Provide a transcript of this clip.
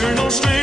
Turn on no.